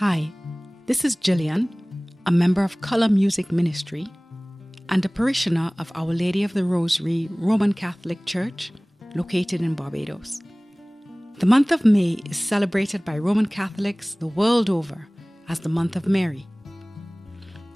Hi, this is Gillian, a member of Color Music Ministry and a parishioner of Our Lady of the Rosary Roman Catholic Church located in Barbados. The month of May is celebrated by Roman Catholics the world over as the month of Mary.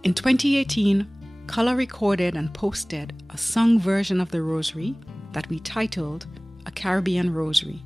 In 2018, Color recorded and posted a sung version of the Rosary that we titled A Caribbean Rosary.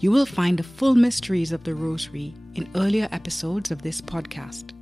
You will find the full mysteries of the Rosary in earlier episodes of this podcast.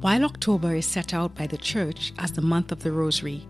While October is set out by the Church as the month of the Rosary,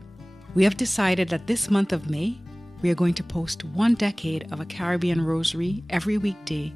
we have decided that this month of May, we are going to post one decade of a Caribbean Rosary every weekday,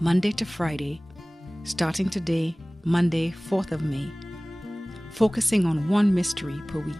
Monday to Friday, starting today, Monday, 4th of May, focusing on one mystery per week.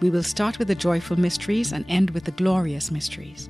We will start with the joyful mysteries and end with the glorious mysteries.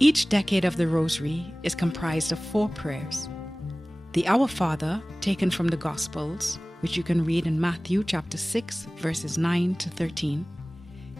Each decade of the Rosary is comprised of four prayers. The Our Father, taken from the Gospels, which you can read in Matthew chapter 6, verses 9 to 13,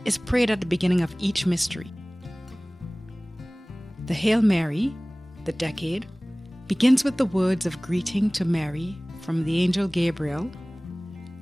is prayed at the beginning of each mystery. The Hail Mary, the decade, begins with the words of greeting to Mary from the angel Gabriel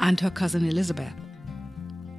and her cousin Elizabeth.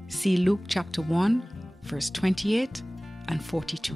See Luke chapter 1, verse 28 and 42.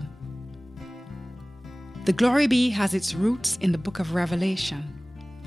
The Glory Be has its roots in the book of Revelation,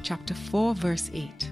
chapter 4, verse 8.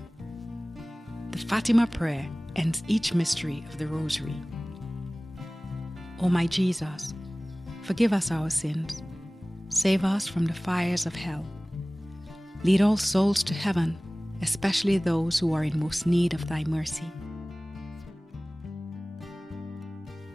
The Fatima prayer ends each mystery of the Rosary. O my Jesus, forgive us our sins, save us from the fires of hell. Lead all souls to heaven, especially those who are in most need of thy mercy.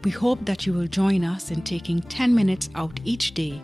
We hope that you will join us in taking 10 minutes out each day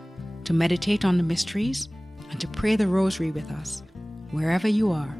to meditate on the mysteries and to pray the rosary with us, wherever you are,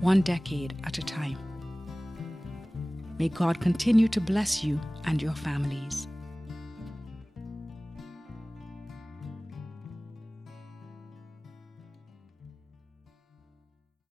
one decade at a time. May God continue to bless you and your families.